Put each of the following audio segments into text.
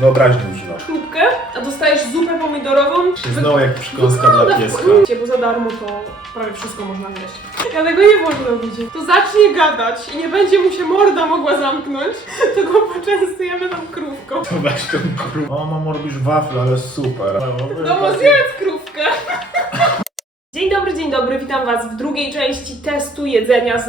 Wyobraźni używasz. chrupkę, a dostajesz zupę pomidorową. Znowu jak przekąska dla pieska. w- Bo za darmo to prawie wszystko można jeść. Ja tego nie wolno robić. To zacznie gadać i nie będzie mu się morda mogła zamknąć, go poczęstujemy tą krówką. To weź ten krów. O, mamo, robisz wafle, ale super. No bo zjedz krówkę. Dzień dobry, dzień dobry, witam Was w drugiej części testu jedzenia z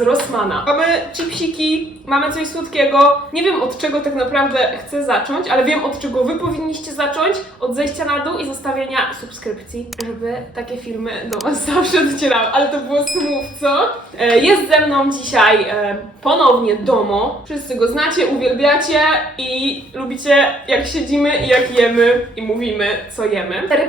Rossmana. Mamy chipsiki, mamy coś słodkiego. Nie wiem od czego tak naprawdę chcę zacząć, ale wiem od czego Wy powinniście zacząć. Od zejścia na dół i zostawienia subskrypcji, żeby takie filmy do Was zawsze docierały. Ale to było smooth, co? E, Jest ze mną dzisiaj e, ponownie Domo. Wszyscy go znacie, uwielbiacie i lubicie jak siedzimy i jak jemy i mówimy co jemy. Cztery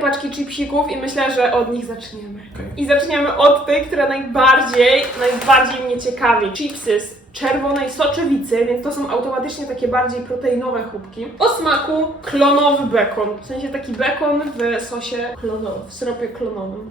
paczki chipsików i myślę, że od nich zaczniemy. I zaczniemy od tej, która najbardziej, najbardziej mnie ciekawi. Chipsy z czerwonej soczewicy, więc to są automatycznie takie bardziej proteinowe chrupki. O smaku klonowy bekon. W sensie taki bekon w sosie klonowym, w syropie klonowym.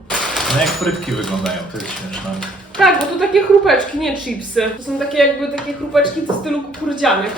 No jak frytki wyglądają, to jest śmieszne. Tak, bo to takie chrupeczki, nie chipsy. To są takie jakby takie chrupeczki w stylu kukurydzianych.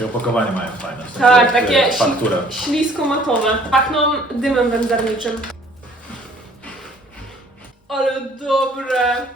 I opakowanie mają fajne. w sensie Tak, jak, takie e, Fakturę. ślisko-matowe. Pachną dymem wędzarniczym. Ale dobre.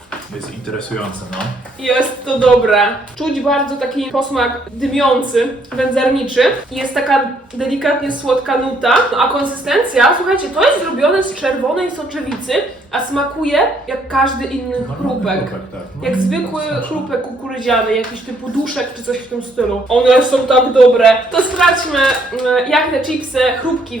To jest interesujące, no. Jest to dobre. Czuć bardzo taki posmak dymiący, wędzarniczy. Jest taka delikatnie słodka nuta. No a konsystencja, słuchajcie, to jest zrobione z czerwonej soczewicy, a smakuje jak każdy inny chrupek. tak. Jak zwykły smaczne. chrupek kukurydziany, jakiś typu duszek czy coś w tym stylu. One są tak dobre. To sprawdźmy, mm, jak te chipsy, chrupki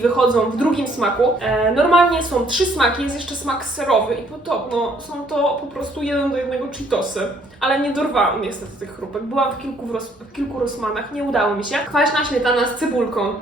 wychodzą w drugim smaku. E, normalnie są trzy smaki, jest jeszcze smak serowy i podobno są to po prostu jeden do jednego Cheetosy. Ale nie dorwałam niestety tych chrupek. Byłam w kilku, w roz, w kilku rozmanach, nie udało mi się. Kwaśna śmietana z cebulką.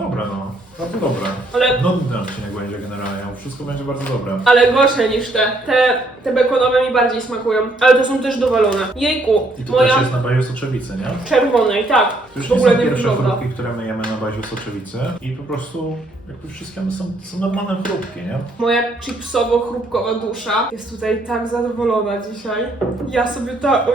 No dobra, no. Bardzo dobre. Ale Nudny odcinek będzie generalnie, wszystko będzie bardzo dobre. ale gorsze niż te. Te, te bekonowe mi bardziej smakują, ale to są też dowalone. Jejku, I to moja też jest na bazie soczewicy, nie? czerwonej, tak. To już w nie ogóle są nie pierwsze wygląda. chrupki, które my jemy na bazie soczewicy. I po prostu jakby wszystkie one są, są normalne chrupki, nie? Moja chipsowo-chrupkowa dusza jest tutaj tak zadowolona dzisiaj. Ja sobie tak, o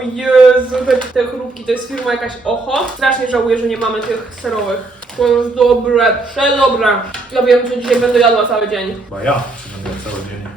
Jezu, te, te chrupki to jest firma jakaś Oho. Strasznie żałuję, że nie mamy tych serowych. To jest dobre, przedobre. Ja wiem, co dzisiaj będę jadła cały dzień. Chyba ja przynajmniej cały dzień.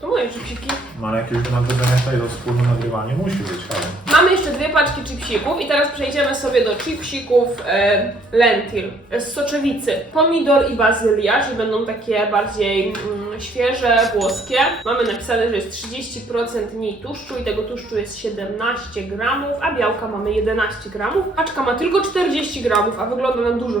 To moje chipsiki. No ale jakiegoś nagrania tutaj to wspólne nagrywanie musi być, ale... Mamy jeszcze dwie paczki chipsików i teraz przejdziemy sobie do chipsików e, lentil z soczewicy. Pomidor i bazylia, czyli będą takie bardziej mm, świeże, włoskie. Mamy napisane, że jest 30% mniej tłuszczu i tego tłuszczu jest 17 gramów, a białka mamy 11 gramów. Paczka ma tylko 40 gramów, a wygląda na dużo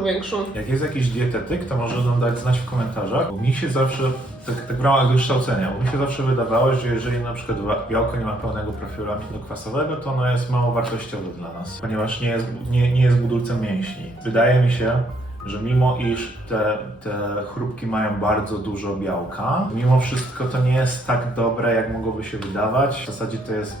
większą. Jak jest jakiś dietetyk, to może nam dać znać w komentarzach, bo mi się zawsze, tak, tak w ramach wykształcenia, bo mi się zawsze wydawało, że jeżeli na przykład białko nie ma pełnego profilu aminokwasowego, to ono jest mało wartościowe dla nas, ponieważ nie jest, nie, nie jest budulcem mięśni. Wydaje mi się, że mimo iż te, te chrupki mają bardzo dużo białka, mimo wszystko to nie jest tak dobre, jak mogłoby się wydawać. W zasadzie to jest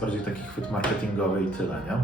bardziej taki chwyt marketingowy i tyle, nie?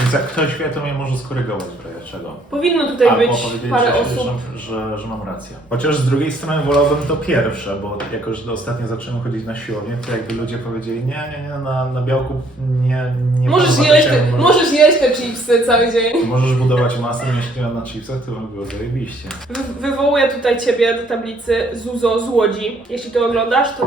Więc jak ktoś wie, to mnie może skorygować w razie czego. Powinno tutaj Albo być powiedzieć, parę że, osób. Że, że, że mam rację. Chociaż z drugiej strony wolałbym to pierwsze, bo jako, że ostatnio zacząłem chodzić na siłownię, to jakby ludzie powiedzieli, nie, nie, nie, na, na białku nie, nie Możesz jeść, te, wartości, możesz jeść te chipsy cały dzień. Możesz budować masę mięśniową na chipsach, to by było zajebiście. Wy- Wywołuję tutaj Ciebie do tablicy Zuzo z Łodzi. Jeśli to oglądasz, to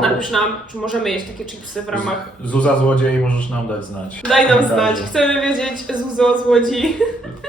napisz nam, czy możemy jeść takie chipsy w ramach... Zuza złodziej, możesz nam dać znać. Daj nam znać, chcemy wiedzieć Zuzo z Łodzi.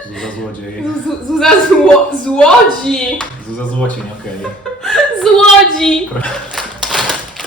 Zuza złodziej. Zu- Zuza z, Ło- z Łodzi! Zuza złocień, okej. Z Łodzi!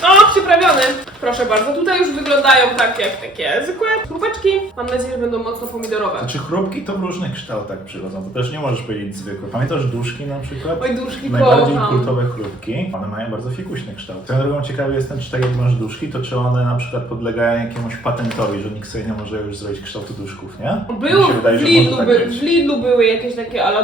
O, przyprawiony! Proszę bardzo, tutaj już wyglądają tak jak takie zwykłe chrupeczki. Mam nadzieję, że będą mocno pomidorowe. Znaczy chrupki to w różnych kształtach przychodzą, to też nie możesz powiedzieć zwykłe. Pamiętasz duszki na przykład? Oj, duszki Najbardziej kocham. kultowe chrupki, one mają bardzo fikuśny kształt. Swoją drogą ciekawy jestem, czy tak jak masz duszki, to czy one na przykład podlegają jakiemuś patentowi, że nikt sobie nie może już zrobić kształtu duszków, nie? Było, Mi się wydaje, w, że Lidlu może by, tak w. Lidlu były jakieś takie ala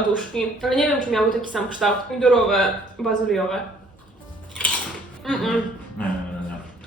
duszki, ale nie wiem, czy miały taki sam kształt. Pomidorowe, bazyliowe. Nie, nie.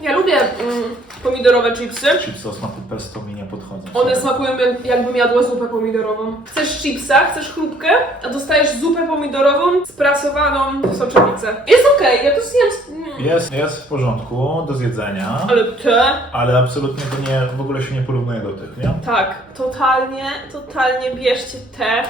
Ja lubię mm, pomidorowe chipsy. Chipsy o smaku pesto mi nie podchodzą. One smakują jak, jakbym jadła zupę pomidorową. Chcesz chipsa, chcesz chrupkę, a dostajesz zupę pomidorową sprasowaną w soczewicę. Jest okej, ja to zjem, mm, Jest, jest w porządku do zjedzenia, Ale te, ale absolutnie to nie, w ogóle się nie porównuje do tych, nie? tak, totalnie, totalnie bierzcie te,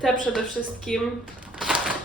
te przede wszystkim.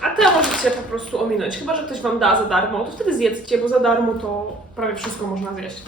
A te możecie po prostu ominąć, chyba że ktoś wam da za darmo, to wtedy zjedzcie, bo za darmo to prawie wszystko można zjeść.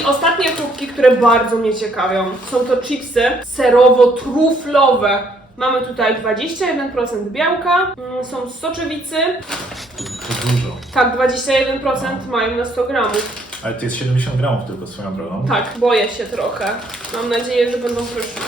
I ostatnie chrupki, które bardzo mnie ciekawią, są to chipsy serowo-truflowe. Mamy tutaj 21% białka, mm, są z soczewicy, to dużo. tak, 21% mają na 100 gramów. Ale to jest 70 gramów tylko swoją drogą. Tak, boję się trochę. Mam nadzieję, że będą pyszne.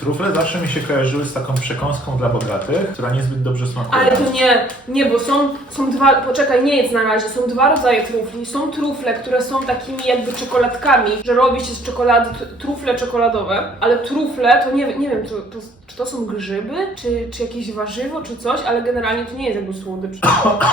Trufle zawsze mi się kojarzyły z taką przekąską dla bogatych, która niezbyt dobrze smakuje. Ale to nie, nie, bo są, są dwa, poczekaj, nie jedz na razie, są dwa rodzaje trufli. Są trufle, które są takimi jakby czekoladkami, że robi się z czekolady, trufle czekoladowe, ale trufle to nie, nie wiem, to, to, czy to są grzyby, czy, czy jakieś warzywo, czy coś, ale generalnie to nie jest jakby słodycz.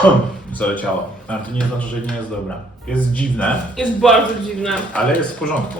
Zaleciało. Ale to nie znaczy, że nie jest dobra. Jest dziwne, Jest bardzo dziwne. ale jest w porządku.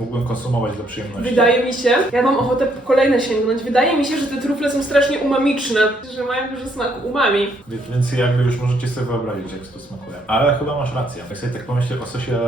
Mógłbym konsumować dla przyjemności. Wydaje mi się, ja mam ochotę po kolejne sięgnąć, wydaje mi się, że te trufle są strasznie umamiczne, że mają dużo smaku umami. Więc jakby już możecie sobie wyobrazić, jak to smakuje. Ale chyba masz rację. Jak sobie tak pomyślę o sosie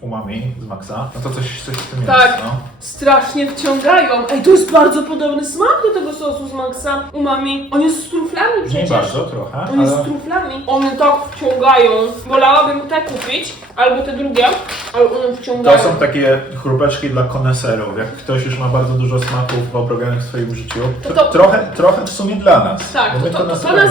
umami z Maxa, no to coś, coś w tym Tak. jest, no. strasznie wciągają. Ej, to jest bardzo podobny smak do tego sosu z Maxa Umami. On jest z truflami Nie przecież. bardzo, trochę, On jest z ale truflami. One tak wciągają. Wolałabym te kupić, albo te drugie, ale one wciągają. to są takie chrupeczki dla koneserów. Jak ktoś już ma bardzo dużo smaków obrobionych w swoim życiu, to, To to- trochę, trochę w sumie dla nas. Tak, bo to, my to, to, to koneserami nas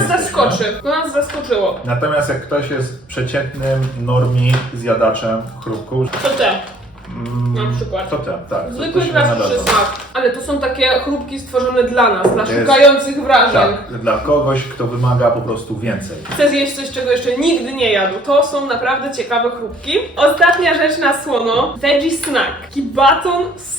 jesteśmy. zaskoczy. To nas zaskoczyło. Natomiast jak ktoś jest przeciętnym normi zjadaczem chrupków, To te, mm, na przykład. to te, tak. to- Zwykły nadadzą. smak. Ale to są takie chrupki stworzone dla nas, dla To jest- szukających wrażeń. Tak, dla kogoś, kto wymaga po prostu więcej. Chcę zjeść coś, czego jeszcze nigdy nie jadł. To są naprawdę ciekawe chrupki. Ostatnia rzecz na słono. Veggie snack. Taki baton z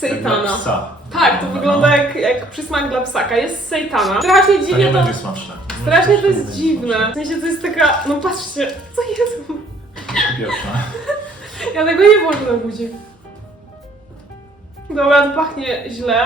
Tak dla psa. Tak, to No, wygląda jak, jak przysmak dla psaka. Jest z sejtana. Strasznie To nie dziwnie to... będzie smaczne. Strasznie to jest dziwne. W sensie to jest taka... No patrzcie, co jest? Pierwsze. Ja tego nie włożę na buzi. Dobra, to pachnie źle.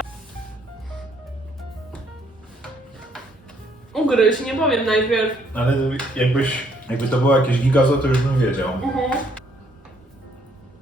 Ugryź, nie powiem najpierw. Ale jakbyś, jakby to było jakieś gigazo, to już bym wiedział. Mhm.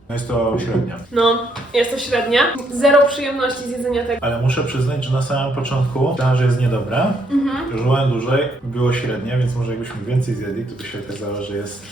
No jest to średnia. No, jest to średnia. Zero przyjemności z jedzenia tego. Ale muszę przyznać, że na samym początku myślałem, że jest niedobre. Mhm. Żyłem dłużej, było średnie, więc może jakbyśmy więcej zjedli, to by się okazało, że jest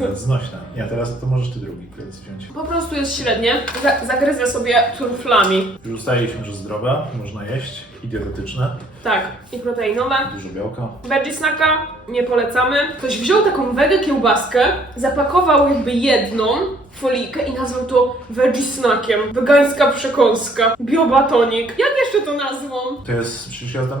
e, znośne. Ja teraz to możesz ty drugi kiedyś wziąć. Po prostu jest średnie. Za- zagryzę sobie truflami. Już ustaliliśmy, że zdrowe, można jeść i dietetyczne, Tak, i proteinowe. dużo białka. Veggie snacka nie polecamy. Ktoś wziął taką wege kiełbaskę, zapakował jakby jedną folijkę i nazwał to veggie snackiem. Wegańska przekąska. Biobatonik. Jak jeszcze to nazwą? To jest przecież jazda na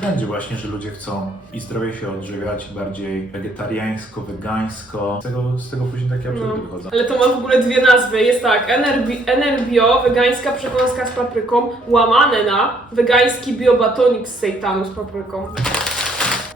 trendzie właśnie, że ludzie chcą i zdrowiej się odżywiać, bardziej wegetariańsko, wegańsko. Z tego, z tego później takie absurdy No. wychodzą. Ale to ma w ogóle dwie nazwy. Jest tak, Enerbi- Enerbio, wegańska przekąska z papryką, łamane na wegański biobatonik z sejtanu z papryką.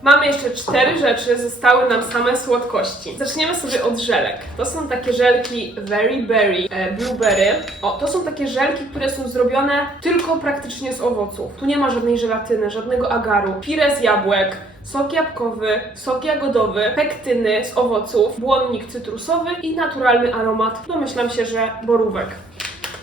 Mamy jeszcze cztery rzeczy, zostały nam same słodkości. Zaczniemy sobie od żelek. To są takie żelki Very Berry, e, Blueberry. O, to są takie żelki, które są zrobione tylko praktycznie z owoców. Tu nie ma żadnej żelatyny, żadnego agaru. Pire z jabłek, sok jabłkowy, sok jagodowy, pektyny z owoców, błonnik cytrusowy i naturalny aromat. Domyślam się, że borówek.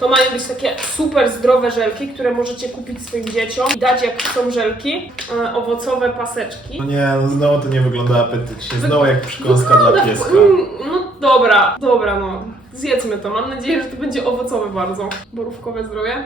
To mają być takie super zdrowe żelki, które możecie kupić swoim dzieciom i dać jak są żelki, e, owocowe paseczki. No nie, no znowu to nie wygląda apetycznie. Znowu jak przekąska dla Wygląda- pieska. Mm, No dobra, dobra no. Zjedzmy to. Mam nadzieję, że to będzie owocowe bardzo. Borówkowe zdrowie.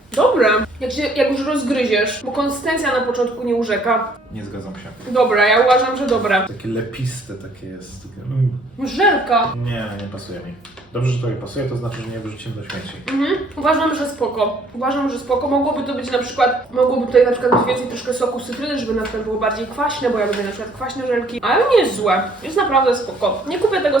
Dobre. Jak, się, jak już rozgryziesz, bo konsystencja na początku nie urzeka. Nie zgadzam się. Dobra, ja uważam, że dobre. Takie lepiste takie jest. Takie, mm. Żelka. Nie, nie pasuje mi. Dobrze, że to nie pasuje, to znaczy, że nie wyrzucimy do śmieci. Mhm. Uważam, że spoko. Uważam, że spoko. Mogłoby to być na przykład, mogłoby tutaj na przykład być więcej troszkę soku z cytryny, żeby na przykład było bardziej kwaśne, bo ja lubię na przykład kwaśne żelki. Ale nie jest złe. Jest naprawdę spoko. Nie kupię tego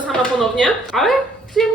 sama ponownie, ale zjem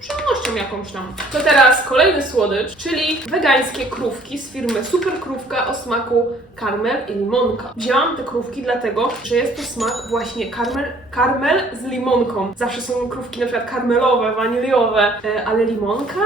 przyjemnością jakąś tam. To teraz kolejny słodycz, czyli wegańskie krówki z firmy Super Krówka o smaku karmel i limonka. Wzięłam te krówki dlatego, że jest to smak właśnie karmel, karmel z limonką. Zawsze są krówki na przykład karmelowe, waniliowe, e, ale limonka?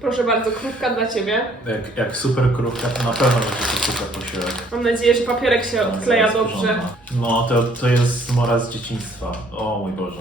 Proszę bardzo, krówka dla Ciebie. Jak, jak super krówka, to na pewno będzie to super posiłek. Mam nadzieję, że papierek się odkleja Jest dobrze. porządna. No, to, to jest mora z dzieciństwa. O mój Boże,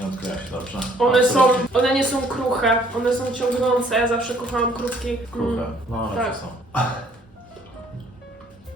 nie odkryła się dobrze. One są, one nie są kruche, one są ciągnące, ja zawsze kochałam krówki. Kruche, no ale tak. są.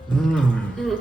Mmm, Mm.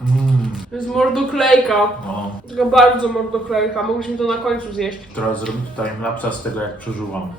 mmm, To jest mordoklejka. no. Bardzo mordoklejka, mogliśmy to na końcu zjeść. Teraz zrobię tutaj lapsa z tego, jak przeżuwam.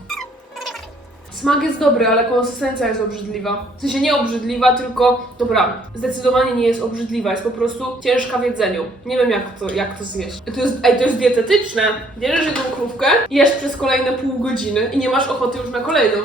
Smak jest dobry, ale konsystencja jest obrzydliwa. W sensie nie obrzydliwa, tylko dobra, zdecydowanie nie jest obrzydliwa, jest po prostu ciężka w jedzeniu. Nie wiem jak to, jak to zjeść. To jest, ej, to jest dietetyczne. Bierzesz jedną krówkę, jesz przez kolejne pół godziny i nie masz ochoty już na kolejną.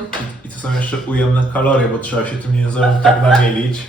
I to są jeszcze ujemne kalorie, bo trzeba się tym językiem tak namielić.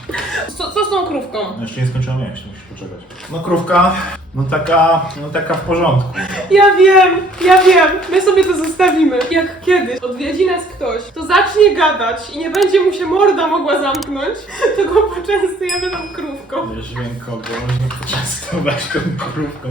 Co, co z tą krówką? No Jeszcze nie skończyłem jeść, musisz poczekać. No krówka, no taka, no taka w porządku. Ja wiem, ja wiem, my sobie to zostawimy. Jak kiedyś odwiedzi nas ktoś, to zacznie gadać i nie będzie mu się morda mogła zamknąć, to go poczęstujemy tą krówką. Wiesz, wiem kogo można poczęstować tą krówką.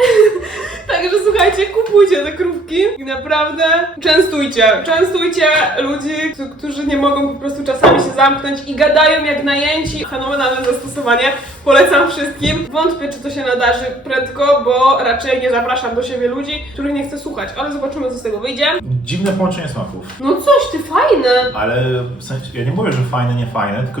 Także słuchajcie, kupujcie te krówki i naprawdę częstujcie. Częstujcie ludzi, któ- którzy nie mogą po prostu czasami się zamknąć i gadają jak najęci. Fenomenalne zastosowanie. Polecam wszystkim. Wątpię, czy to się nadarzy prędko, bo raczej nie zapraszam do siebie ludzi, których nie chcę słuchać. Ale zobaczymy, co z tego wyjdzie. Dziwne połączenie smaków. No coś, ty fajne. Ale w sensie, ja nie mówię, że fajne, nie fajne, tylko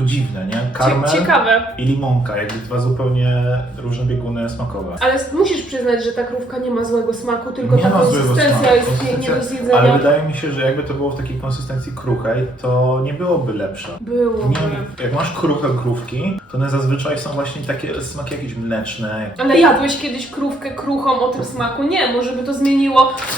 dziwne, nie? Karmel Cie- ciekawe. i limonka, jakby dwa zupełnie różne bieguny smakowe. Ale musisz przyznać, że ta krówka nie ma złego smaku, tylko ta konsystencja jest nie, nie do konsystencja- zjedzenia. Ale wydaje mi się, że jakby to było w takiej konsystencji kruchej, to nie byłoby lepsze. Było. Nie, jak masz kruche krówki, to one zazwyczaj są właśnie takie smaki jakieś mleczne. Ale jadłeś kiedyś krówkę kruchą o tym smaku? Nie, może by to zmieniło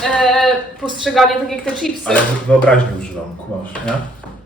e, postrzeganie tak jak te chipsy. Ale wyobraźni używam, kumasz, nie?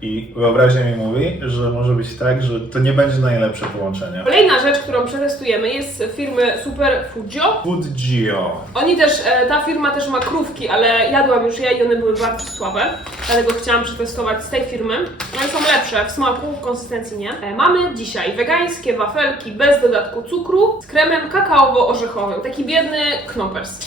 I wyobraźnia mi mówi, że może być tak, że to nie będzie najlepsze połączenie. Kolejna rzecz, którą przetestujemy jest z firmy Super Fudzio. Food Geo. Oni też, e, ta firma też ma krówki, ale jadłam już ja i one były bardzo słabe, dlatego chciałam przetestować z tej firmy. One są lepsze w smaku, w konsystencji nie. E, mamy dzisiaj wegańskie wafelki bez dodatku cukru z kremem kakaowo-orzechowym. Taki biedny knoppers.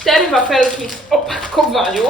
Cztery wafelki w opakowaniu.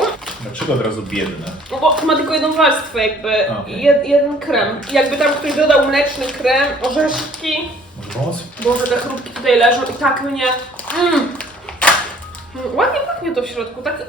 Dlaczego od razu biedne? No bo ma tylko jedną warstwę, jakby Okej. Jed, jeden krem. Jakby tam ktoś dodał mleczny krem, orzeszki. Może pomóc? Boże, te chrupki tutaj leżą i tak mnie... Mm. Mm, Ładnie pachnie to w środku, tak.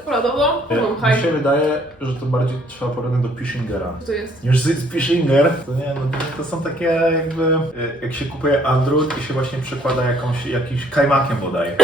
Pomąchaj. Mi się wydaje, że to bardziej trwa porównanie do Pishingera. Co to jest? Już z Pishinger, to nie, no to, są takie jakby, y, jak się kupuje Android i się właśnie przekłada jakąś, jakimś kajmakiem bodaj.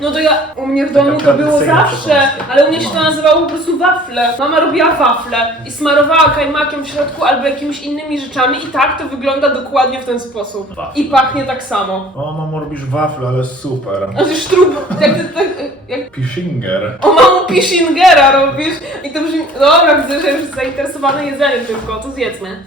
No to ja, u mnie w domu to było tradycyjna zawsze, przekąska. ale u mnie się to No. nazywało po prostu wafle. Mama robiła wafle i smarowała kajmakiem w środku albo jakimiś innymi rzeczami i tak to wygląda dokładnie w ten sposób. Wafle. I pachnie tak samo. O, mamo, robisz wafle, ale super. A ty sztrub, jak, ty- tak, jak Pishinger. O mamu Pishingera robisz i to brzmi... Dobra, widzę, że już zainteresowany jedzeniem tylko, to zjedzmy.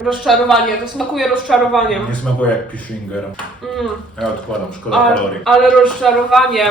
Rozczarowanie, to smakuje rozczarowaniem. Nie smakuje jak Pishinger. Mm, Ja odkładam, szkoda kalorii. ale rozczarowanie.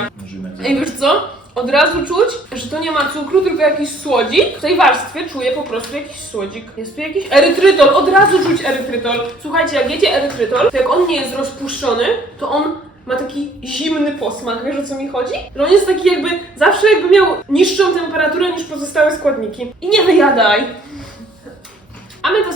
I wiesz co? Od razu czuć, że to nie ma cukru, tylko jakiś słodzik. W tej warstwie czuję po prostu jakiś słodzik. Jest tu jakiś erytrytol, od razu czuć erytrytol. Słuchajcie, jak jecie erytrytol, to jak on nie jest rozpuszczony, to on ma taki zimny posmak, wiesz o co mi chodzi? Że on jest taki jakby, zawsze jakby miał niższą temperaturę niż pozostałe składniki. I nie wyjadaj!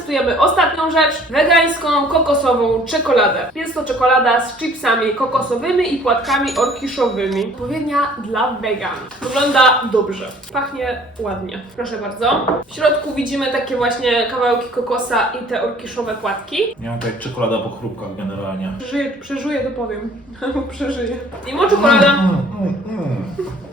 Testujemy ostatnią rzecz, wegańską, kokosową czekoladę. Jest to czekolada z chipsami kokosowymi i płatkami orkiszowymi. Odpowiednia dla wegan. Wygląda dobrze. Pachnie ładnie. Proszę bardzo. W środku widzimy takie właśnie kawałki kokosa i te orkiszowe płatki. Mam tutaj czekolada po chrupkach generalnie. Przeżyję, przeżyję to powiem. Albo przeżyję. Mimo czekolada... Mm, mm, mm.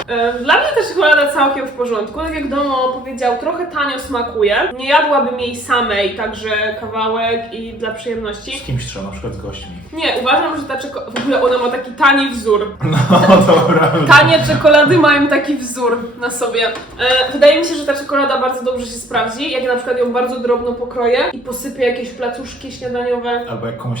E, Dla mnie ta czekolada całkiem w porządku. Tak jak Domo powiedział, trochę tanio smakuje. Nie jadłabym jej samej, także kawałek i dla przyjemności. Z kimś trzeba, na przykład z gośćmi. Nie, uważam, że ta czekolada. W ogóle ona ma taki tani wzór. No dobra. Tanie czekolady mają taki wzór na sobie. E, wydaje mi się, że ta czekolada bardzo dobrze się sprawdzi. Jak na przykład ją bardzo drobno pokroję i posypię jakieś placuszki śniadaniowe, Albo jak komuś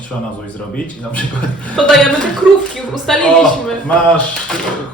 trzeba na złość zrobić i na przykład to dajemy te krówki. Ustaliliśmy. O, masz,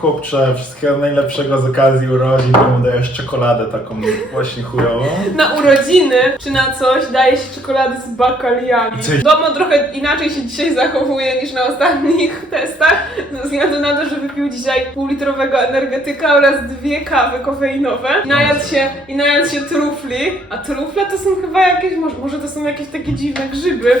chłopcze, wszystkiego najlepszego z okazji urodzin, temu dajesz czekoladę taką właśnie chujową. Na urodziny czy na coś daje się czekolady z bakaliami. Coś- Domo trochę inaczej się dzisiaj zachowuje niż na ostatnich testach, ze względu na to, że wypił dzisiaj półlitrowego energetyka oraz dwie kawy kofeinowe. I najadł się, i najadł się trufli, a trufle to są chyba jakieś, może, może to są jakieś takie dziwne grzyby,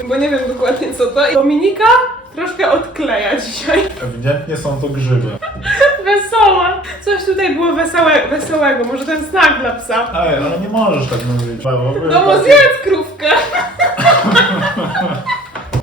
bo nie wiem dokładnie co to. I Dominika troszkę odkleja dzisiaj. Ewidentnie są to grzyby. Wesoła! Coś tutaj było wesołe, wesołego, może ten znak dla psa. Ej, ale nie możesz tak mówić. No bo zjedz krówkę!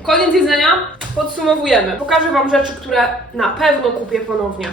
Koniec jedzenia, podsumowujemy. Pokażę wam rzeczy, które na pewno kupię ponownie.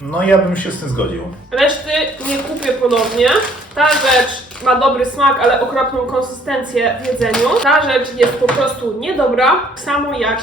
No ja bym się z tym zgodził. Reszty nie kupię ponownie. Ta rzecz ma dobry smak, ale okropną konsystencję w jedzeniu. Ta rzecz jest po prostu niedobra, samo jak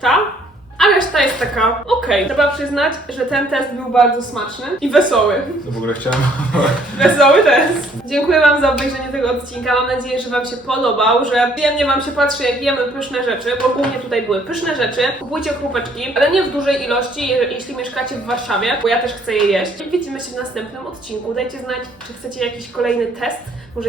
ta. A reszta jest taka okej. Trzeba przyznać, że ten test był bardzo smaczny i wesoły. W ogóle chciałem... Wesoły test. Dziękuję Wam za obejrzenie tego odcinka. Mam nadzieję, że Wam się podobał, że przyjemnie Wam się patrzy, jak jemy pyszne rzeczy, bo ogólnie tutaj były pyszne rzeczy. Kupujcie chrupeczki, ale nie w dużej ilości, je- jeśli mieszkacie w Warszawie, bo ja też chcę je jeść. I widzimy się w następnym odcinku. Dajcie znać, czy chcecie jakiś kolejny test, może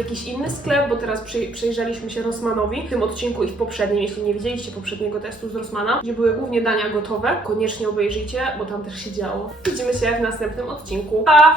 jakiś inny sklep, bo teraz przy, przyjrzeliśmy się Rossmanowi w tym odcinku i w poprzednim, jeśli nie widzieliście poprzedniego testu z Rossmana, gdzie były głównie dania gotowe. Koniecznie obejrzyjcie, bo tam też się działo. Widzimy się w następnym odcinku. Pa!